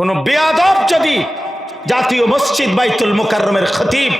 কোন বেয়াদব যদি জাতীয় মসজিদ বাইতুল মোকাররমের খতিব,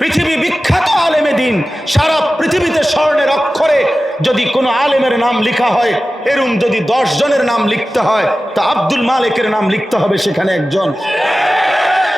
পৃথিবী বিখ্যাত আলেমে দিন, সারা পৃথিবীতে স্বর্ণের অক্ষরে যদি কোনো আলেমের নাম লেখা হয়, এরম যদি দশ জনের নাম লিখতে হয়, তা আব্দুল মালিকের নাম লিখতে হবে সেখানে একজন।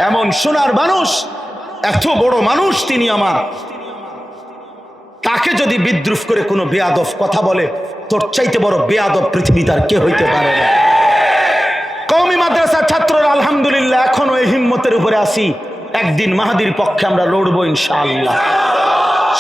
এমন সোনার মানুষ, এত বড় মানুষ তিনি আমার। তাকে যদি বিদ্রুপ করে কোনো বেয়াদব কথা বলে, তোর চাইতে বড় বেয়াদব পৃথিবী তার কে হইতে পারে? না কৌমি মাদ্রাসার ছাত্ররা, আলহামদুলিল্লাহ, এখনও এই হিম্মতের উপরে আসি একদিন মাহাদির পক্ষে আমরা লড়বো ইনশাআল্লাহ।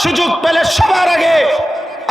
সুযোগ পেলে সবার আগে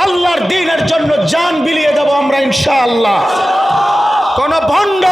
আল্লাহর দিনের জন্য জান বিলিয়ে দেব আমরা ইনশাআল্লাহ। কোন ভণ্ড,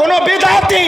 কোন বিদাতি,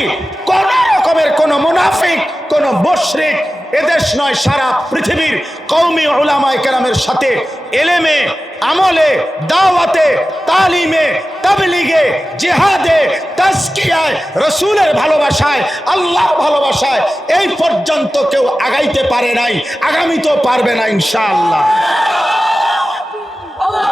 কোন রকমের কোন মুনাফিক, কোন বশরিক এদেশ নয়, সারা পৃথিবীর কৌমি ওলামায় কেরামের সাথে এলেমে আমলে, দাওয়াতে, তালিমে, তাবলিগে, জিহাদে, তাজকিয়ায়, রসুলের ভালোবাসায় আল্লাহ ভালোবাসায় এই পর্যন্ত কেউ আগাইতে পারে নাই আগামীতেও পারবে না ইনশাআল্লাহ।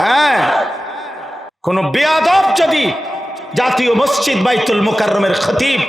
হ্যাঁ কোন বেয়াদব যদি জাতীয় মসজিদ বাইতুল মোকাররমের খতিব,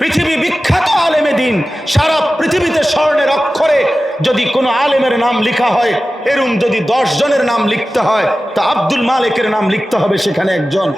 পৃথিবী বিখ্যাত আলেমে দিন, সারা পৃথিবীতে স্বর্ণের অক্ষরে যদি কোনো আলেমের নাম লেখা হয়, এরম যদি দশ জনের নাম লিখতে হয়, তা আব্দুল মালিকের নাম লিখতে হবে সেখানে একজন।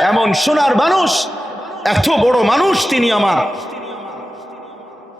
এমন সোনার মানুষ, এত বড় মানুষ তিনি আমার।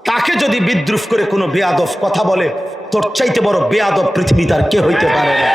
তাকে যদি বিদ্রুপ করে কোনো বেয়াদব কথা বলে, তোর চাইতে বড় বেয়াদব পৃথিবী তার কে হইতে পারে না?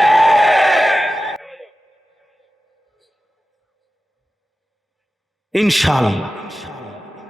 ইনশাআল্লাহ।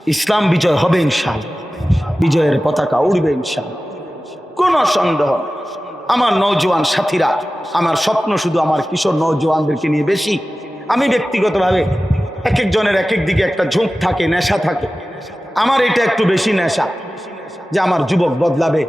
ইসলাম বিজয় হবে ইনশাআল্লাহ। বিজয়ের পতাকা উড়বে ইনশাআল্লাহ। কোনো সন্দেহ আমার নৌজওয়ান সাথীরা, আমার স্বপ্ন শুধু আমার কিশোর নৌজওয়ানদেরকে নিয়ে বেশি। আমি ব্যক্তিগতভাবে এক একজনের এক এক দিকে একটা ঝোঁক থাকে, নেশা থাকে। আমার এটা একটু বেশি নেশা যে আমার যুবক বদলাবে,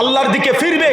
আল্লাহর দিকে ফিরবে,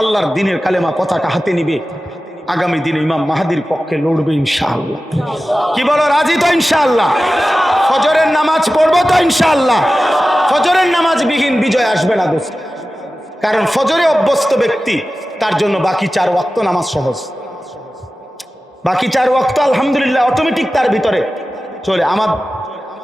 আল্লাহর দিনের কালেমা পতাকা হাতে নিবে। আগামী দিনে ইমাম মাহাদির পক্ষে লড়বে ইনশাআল্লাহ। কি বলো, রাজি তো ইনশাআল্লাহ? ফজরের নামাজ পড়ব তো ইনশাআল্লাহ? ফজরের নামাজ বিহীন বিজয় আসবে না দোস্ত। কারণ ফজরে অভ্যস্ত ব্যক্তি, তার জন্য বাকি চার ওয়াক্ত নামাজ সহজ। বাকি চার ওয়াক্ত আলহামদুলিল্লাহ অটোমেটিক তার ভিতরে চলে। আমার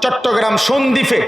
চট্টগ্রাম সন্দ্বীপে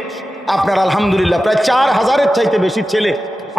আপনার আলহামদুলিল্লাহ প্রায় চার হাজারের চাইতে বেশি ছেলে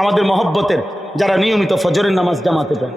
আমাদের মহব্বতের, যারা নিয়মিত ফজরের নামাজ জামাতে পায়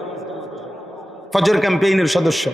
ফজর ক্যাম্পেইনের সদস্য।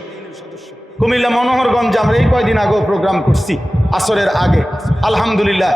কুমিল্লা মনোহরগঞ্জে আমরা এই কয়দিন আগেও প্রোগ্রাম করছি, আসরের আগে। আলহামদুলিল্লাহ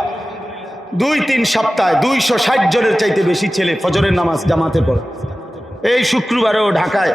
দুই তিন সপ্তাহে দুইশো ষাট জনের চাইতে বেশি ছেলে ফজরের নামাজ জামাতে পড়ে। এই শুক্রবারেও ঢাকায়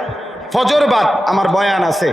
ফজর বাদ আমার বয়ান আছে,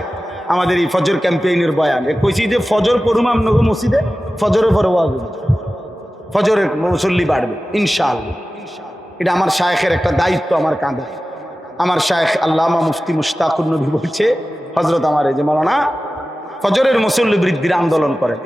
আমাদের এই ফজর ক্যাম্পেইনের বয়ান। কইছি যে ফজর পড়ুম আমনগো মসজিদে, ফজরের পরে ওয়াজ। ফজরের মুসল্লি বাড়বে, ইনশাআল্লাহ। এটা আমার শায়েখের একটা দায়িত্ব আমার কাঁধায় আমার শায়েখ আল্লামা মুফতি মুশতাকুর নবী বলছে হজরত আমার এই যে মৌলানা, ফজরের মুসল্লি বৃদ্ধির আন্দোলন করেন।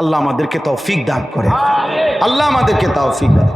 আল্লাহ আমাদেরকে তৌফিক দান করে। আল্লাহ আমাদেরকে তৌফিক দান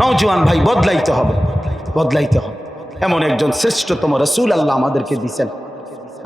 নওজোয়ান ভাই, বদলাইতে হবে। বদলাইতে হবে। এমন একজন শ্রেষ্ঠতম রসুল আল্লাহ আমাদেরকে দিছেন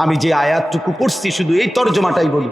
আমি যে আয়াতটুকু পড়ছি, শুধু এই তর্জমাটাই বলি।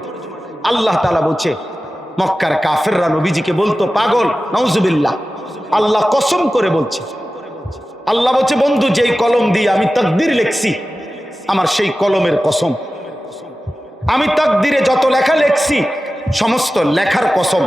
আল্লাহ তালা বলছে, মক্কার কাফেররা নবীজিকে বলতো, পাগল নওজুবিল্লাহ আল্লাহ কসম করে বলছে। আল্লাহ বলছে, বন্ধু, যেই কলম দিয়ে আমি তকদির লিখছি, আমার সেই কলমের কসম। আমি তকদিরে যত লেখা লেখছি সমস্ত লেখার কসম।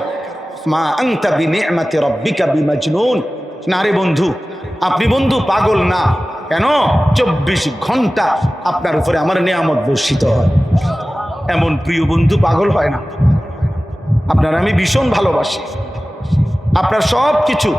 মা আংতা বি নি'মাতি রাব্বিকা বিমাজনুন। না রে বন্ধু, আপনি বন্ধু পাগল না। কেন? চব্বিশ ঘণ্টা আপনার উপরে আমার নিয়ামত বর্ষিত হয়। এমন প্রিয় বন্ধু পাগল হয় না। আপনার আমি ভীষণ ভালোবাসি। আপনার সব কিছু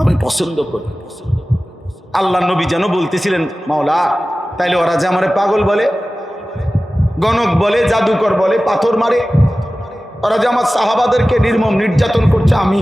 আমি পছন্দ করি। আল্লাহ নবী যেন বলতেছিলেন, মাওলা, তাইলে ওরা যে আমারে পাগল বলে, গণক বলে, জাদুকর বলে, পাথর মারে ওরা যে আমার সাহাবাদেরকে নির্মম নির্যাতন করছে, আমি।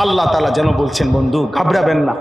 আল্লাহ তালা যেন বলছেন, বন্ধু, ঘাবড়াবেন না।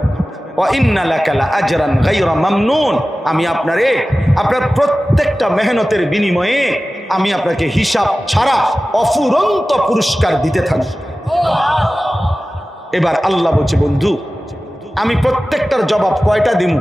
আমি আপনারে, আপনার প্রত্যেকটা মেহনতের বিনিময়ে আমি আপনাকে হিসাব ছাড়া অফুরন্ত পুরস্কার দিতে থাকি। এবার আল্লাহ বলছে, বন্ধু, আমি প্রত্যেকটার জবাব কয়টা দিব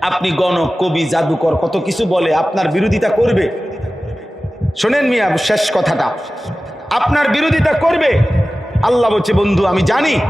আপনি গণক, কবি, জাদুকর, কত কিছু বলে, আপনার বিরোধিতা করবে। শোনেন মিয়া, শেষ কথাটা। আপনার বিরোধিতা করবে। আল্লাহ বলছে, বন্ধু, আমি জানি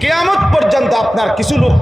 কেয়ামত পর্যন্ত আপনার কিছু লোক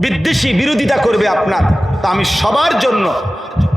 বিদ্বেষী বিরোধিতা করবে আপনার। তা আমি সবার জন্য,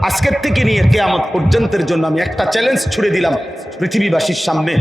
আজকের থেকে নিয়ে কেয়ামত পর্যন্তের জন্য আমি একটা চ্যালেঞ্জ ছুড়ে দিলাম পৃথিবীবাসীর সামনে।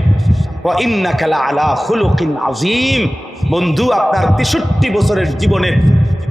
ওয়া ইন্নাকা লাআলা খুলুকিন আযীম। বন্ধু, আপনার তেষট্টি বছরের জীবনের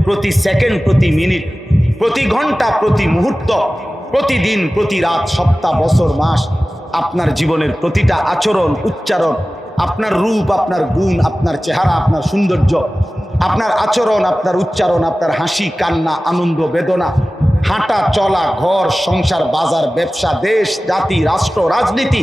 প্রতি সেকেন্ড, প্রতি মিনিট, প্রতি ঘণ্টা, প্রতি মুহূর্ত প্রতিদিন, প্রতি রাত, সপ্তাহ, বছর, মাস আপনার জীবনের প্রতিটা আচরণ, উচ্চারণ, আপনার রূপ, আপনার গুণ, আপনার চেহারা, আপনার সৌন্দর্য, আপনার আচরণ, আপনার উচ্চারণ, আপনার হাসি, কান্না, আনন্দ, বেদনা, হাঁটা, চলা, ঘর, সংসার, বাজার, ব্যবসা, দেশ, জাতি, রাষ্ট্র, রাজনীতি,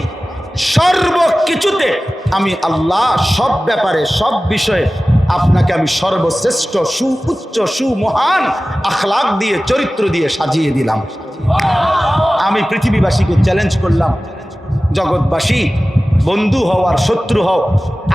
সর্বকিছুতে আমি আল্লাহ সব ব্যাপারে, সব বিষয়ে আপনাকে আমি সর্বশ্রেষ্ঠ সু সুউচ্চ, সুমহান আখলাক দিয়ে, চরিত্র দিয়ে সাজিয়ে দিলাম। আমি পৃথিবীবাসীকে চ্যালেঞ্জ করলাম, জগৎবাসী, বন্ধু হও আর শত্রু হও,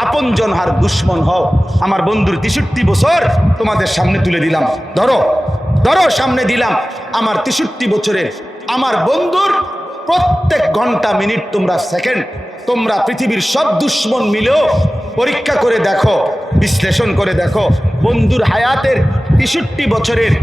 আপনজন হার দুশ্মন হও, আমার বন্ধুর তেষট্টি বছর তোমাদের সামনে তুলে দিলাম। ধরো ধরো সামনে দিলাম, আমার তেষট্টি বছরের আমার বন্ধুর প্রত্যেক ঘণ্টা, মিনিট তোমরা সেকেন্ড তোমরা পৃথিবীর সব দুশ্মন মিলেও পরীক্ষা করে দেখো, বিশ্লেষণ করে দেখো। বন্ধুর হায়াতের তেষট্টি বছরের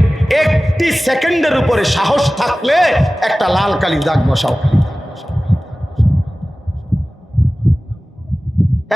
একটি সেকেন্ডের উপরে সাহস থাকলে একটা লাল কালি দাগ বসাও।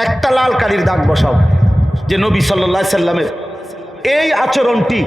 একটা লাল কালির দাগ বসাও, যে নবী সাল্লা সাল্লামের এই আচরণটি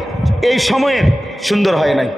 এই সময়ে সুন্দর হয় নাই।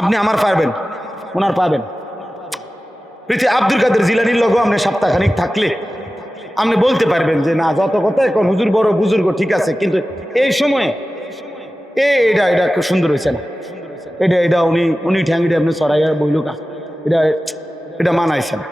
আপনি আমার পারবেন। ওনার পাবেন। পৃথিবী আব্দুল কাদের জিলানির লগো আপনি সপ্তাহখানিক থাকলে আপনি বলতে পারবেন যে, না, যত কথা এখন হুজুর বড়, বুজুর্গ ঠিক আছে, কিন্তু এই সময়ে এ, এটা এটা সুন্দর হয়েছে না। এটা এটা উনি উনি ঠ্যাঙ্গিটা আপনি সরাইয়া বইল কা এটা এটা মানাইছে না।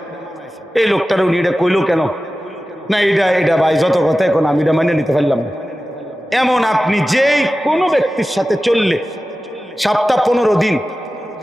এই লোকটার উনি এটা কইল কেন? না, এটা এটা ভাই, যত কথা এখন আমি এটা মেনে নিতে পারলাম না। এমন আপনি যেই কোনো ব্যক্তির সাথে চললে সপ্তাহ পনেরো দিন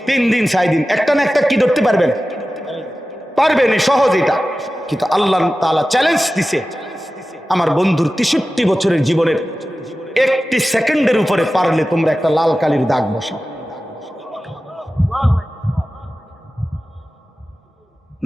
তিন দিন ছয় দিন, একটা না একটা কি ধরতে পারবেন? পারবেন সহজ এটা। কিন্তু আল্লাহ তালা চ্যালেঞ্জ দিছে আমার বন্ধুর তেষট্টি বছরের জীবনের, একটি সেকেন্ডের উপরে পারলে তোমরা একটা লাল কালির দাগ বসাও।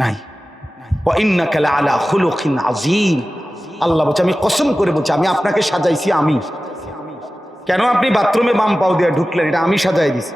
নাই। আলা খুলুকিন আল্লাহ বলছে, আমি কসম করে বলছি, আমি আপনাকে সাজাইছি আমি। কেন আপনি বাথরুমে বাম পাও দিয়ে ঢুকলেন? এটা আমি সাজাই দিছি।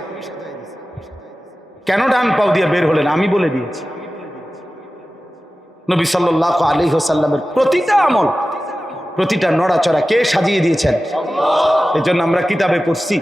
কেন ডান পাও দিয়ে বের হলেন? আমি বলে দিয়েছি। নবী সাল্লাহ আলী হোসাল্লামের প্রতিটা আমল, প্রতিটা নড়াচড়া কে সাজিয়ে দিয়েছেন? এজন্য আমরা কিতাবে পড়ছি,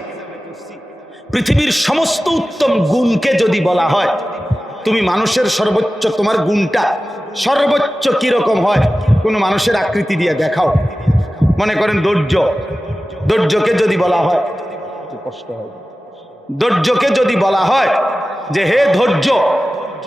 পৃথিবীর সমস্ত উত্তম গুণকে যদি বলা হয়, তুমি মানুষের সর্বোচ্চ, তোমার গুণটা সর্বোচ্চ কীরকম হয়, কোনো মানুষের আকৃতি দিয়ে দেখাও। মনে করেন ধৈর্য ধৈর্যকে যদি বলা হয় কষ্ট হয় ধৈর্যকে যদি বলা হয় যে হে ধৈর্য,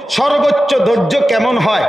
সর্বোচ্চ ধৈর্য কেমন হয়?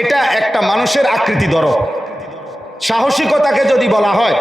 এটা একটা মানুষের আকৃতি ধরো। সাহসিকতাকে যদি বলা হয়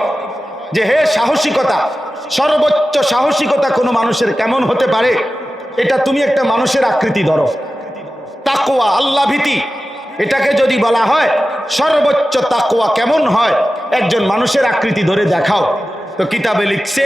যে হে সাহসিকতা, সর্বোচ্চ সাহসিকতা কোনো মানুষের কেমন হতে পারে? এটা তুমি একটা মানুষের আকৃতি ধরো। তাকোয়া আল্লাহ ভীতি এটাকে যদি বলা হয় সর্বোচ্চ তাকোয়া কেমন হয়? একজন মানুষের আকৃতি ধরে দেখাও। তো কিতাবে লিখছে,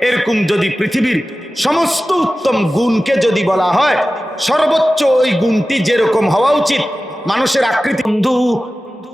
এরকম যদি পৃথিবীর সমস্ত উত্তম গুণকে যদি বলা হয়, সর্বোচ্চ ওই গুণটি যেরকম হওয়া উচিত, মানুষের আকৃতি। বন্ধু,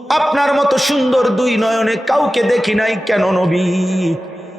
আপনার মতো সুন্দর দুই নয়নে কাউকে দেখি নাই কেন নবী?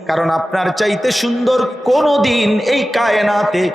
কারণ আপনার চাইতে সুন্দর কোনো দিন এই কায়নাতে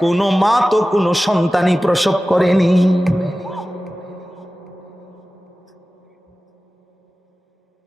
কোনো মা তো কোনো সন্তানই প্রসব করেনি।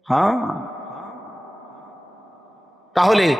হ্যাঁ। তাহলে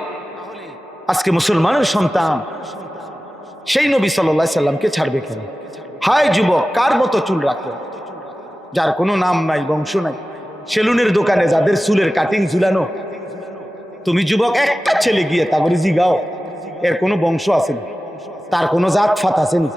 আজকে মুসলমানের সন্তান। সেই নবী সাল্লা সাল্লামকে ছাড়বে কেন হায় যুবক, কার মতো চুল রাখো? যার কোনো নাম নাই, বংশ নাই। সেলুনের দোকানে যাদের চুলের কাটিং ঝুলানো। তুমি যুবক, একটা ছেলে গিয়ে তারপরে জিগাও এর কোনো বংশ আসেনি। তার কোনো জাত ফাত আসেনি।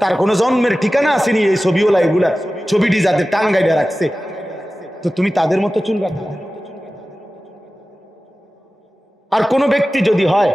তার কোনো জন্মের ঠিকানা আসেনি এই ছবিওলা এগুলা। ছবিটি যাদের টাঙ্গাইডা রাখছে। তো তুমি তাদের মতো চুল রাখো। আর কোনো ব্যক্তি যদি হয়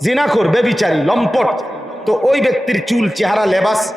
জিনাখোর বেবিচারী, লম্পট। তো ওই ব্যক্তির চুল, চেহারা, লেবাস,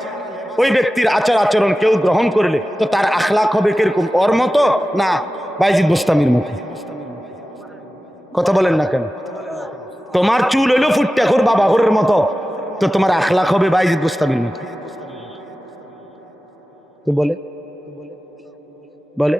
ওই ব্যক্তির আচার আচরণ কেউ গ্রহণ করলে তো তার আখলাখ হবে কীরকম? ওর মতো না বাইজিদ বোস্তামির মতো? কথা বলেন না কেন? তোমার চুল হইল ফুটটাকুর বাবা ঘরের মতো। তো তোমার আখলাখ হবে বাইজিদ বোস্তামির মতো। তো বলে। বলে।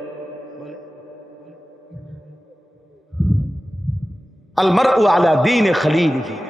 আলমার ও আলা দিন খালিদিহি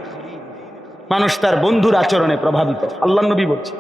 মানুষ তার বন্ধুর আচরণে প্রভাবিত। আল্লাহ নবী বলছে,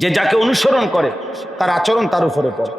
যে যাকে অনুসরণ করে, তার আচরণ তার উপরে পড়ে।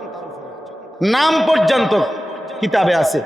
নাম পর্যন্ত কিতাবে আছে,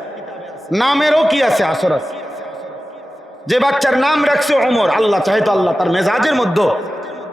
নামেরও কি আছে, আসর আছে। যে বাচ্চার নাম রাখছে অমর আল্লাহ চাহে তো আল্লাহ তার মেজাজের মধ্যে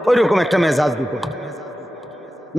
ওই রকম একটা মেজাজ দিত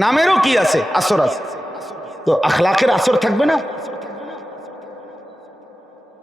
নামেরও কি আছে, আসর আছে। তো আখলাখের আসর থাকবে না?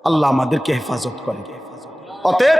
আল্লাহ আমাদেরকে হেফাজত করে অতএব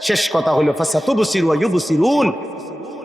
শেষ কথা হলো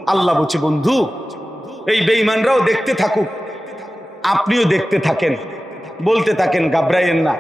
আল্লাহ বলছে, বন্ধু, এই বেঈমানরাও দেখতে থাকুক। আপনিও দেখতে থাকেন, বলতে থাকেন, ঘাবড়াইয়েন না।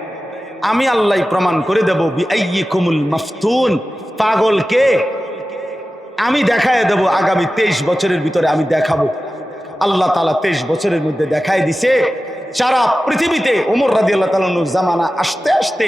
আমি আল্লাহ প্রমাণ করে দেব, বিআইয়িকুমুল মাফতুন। পাগল কে? আমি দেখায় দেব, আগামী তেইশ বছরের ভিতরে আমি দেখাবো। আল্লাহ তালা তেইশ বছরের মধ্যে দেখায় দিছে, সারা পৃথিবীতে ওমর রাজি আল্লাহ তালানুর জামানা আসতে আসতে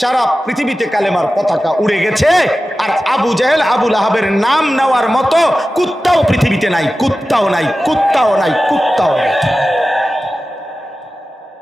সারা পৃথিবীতে কালেমার পতাকা উড়ে গেছে। আর আবু জাহেল আবুল আহাবের নাম নেওয়ার মতো কুত্তাও পৃথিবীতে নাই, কুত্তাও নাই কুত্তাও নাই কুত্তাও নাই।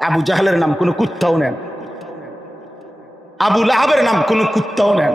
আবু জাহেলের নাম কোনো কুত্তাও নেন। আবু লাহাবের নাম কোনো কুত্তাও নেন।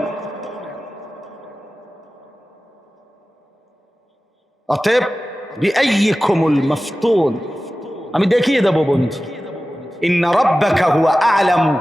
অতএব আমি দেখিয়ে দেব বন্ধু। ইন্না রাব্বাকা হুয়া আ'লামু।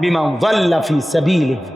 বিমান যাল্লা ফি সাবিলিহি,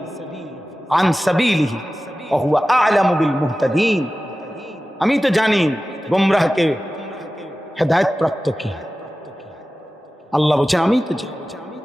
আন সাবিলিহি, ওয়া হুয়া আ'লামু বিল মুহতাদিন। আমি তো জানি গোমরাহকে হেদায়েত প্রাপ্ত কি। আল্লাহ বলছেন আমি তো জানি।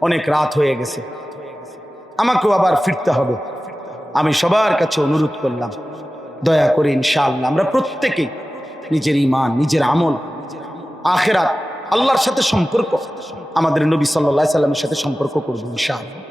অনেক রাত হয়ে গেছে। আমাকেও আবার ফিরতে হবে। আমি সবার কাছে অনুরোধ করলাম, দয়া করে ইনশাআল্লাহ, আমরা প্রত্যেকে নিজের ইমান নিজের আমল, আখেরাত, আল্লাহর সাথে সম্পর্ক। আমাদের নবী সাল্লাহ সাল্লামের সাথে সম্পর্ক করব ইনশাআল্লাহ।